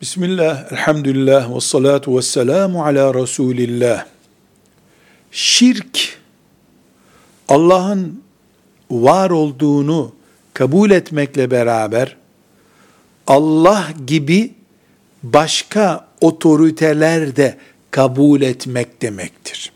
Bismillah, elhamdülillah, ve salatu ve selamu ala Resulillah. Şirk, Allah'ın var olduğunu kabul etmekle beraber, Allah gibi başka otoriteler de kabul etmek demektir.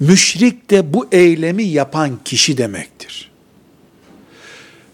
Müşrik de bu eylemi yapan kişi demektir.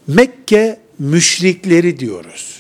Mekke müşrikleri diyoruz.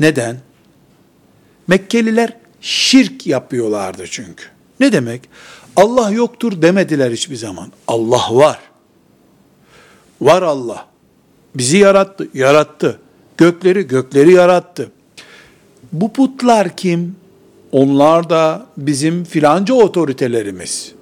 Neden? Mekkeliler şirk yapıyorlardı çünkü. Ne demek? Allah yoktur demediler hiçbir zaman. Allah var. Var Allah. Bizi yarattı, yarattı. Gökleri, gökleri yarattı. Bu putlar kim? Onlar da bizim filanca otoritelerimiz.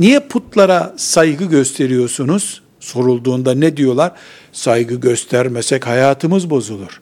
Niye putlara saygı gösteriyorsunuz? Sorulduğunda ne diyorlar? Saygı göstermesek hayatımız bozulur.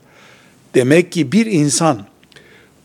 Demek ki bir insan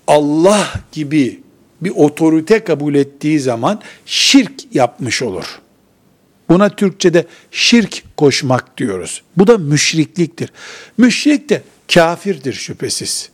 Allah gibi bir otorite kabul ettiği zaman şirk yapmış olur. Buna Türkçe'de şirk koşmak diyoruz. Bu da müşrikliktir. Müşrik de kafirdir şüphesiz.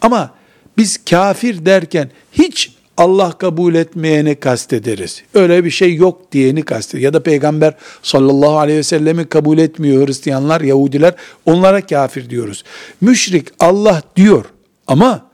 Ama biz kafir derken hiç Allah kabul etmeyeni kastederiz. Öyle bir şey yok diyeni kastederiz. Ya da peygamber sallallahu aleyhi ve sellemi kabul etmiyor Hristiyanlar, Yahudiler. Onlara kafir diyoruz. Müşrik Allah diyor ama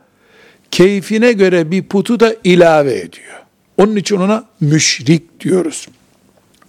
keyfine göre bir putu da ilave ediyor. Onun için ona müşrik diyoruz.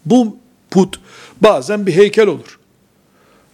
Bu put bazen bir heykel olur.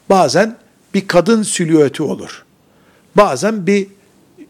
Bazen bir kadın silüeti olur. Bazen bir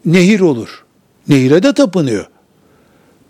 nehir olur. Nehire de tapınıyor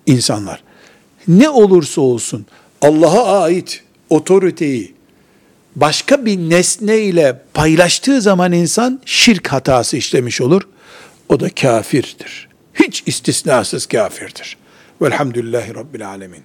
insanlar. Ne olursa olsun Allah'a ait otoriteyi başka bir nesne ile paylaştığı zaman insan şirk hatası işlemiş olur. O da kafirdir. Hiç istisnasız kafirdir. Velhamdülillahi Rabbil Alemin.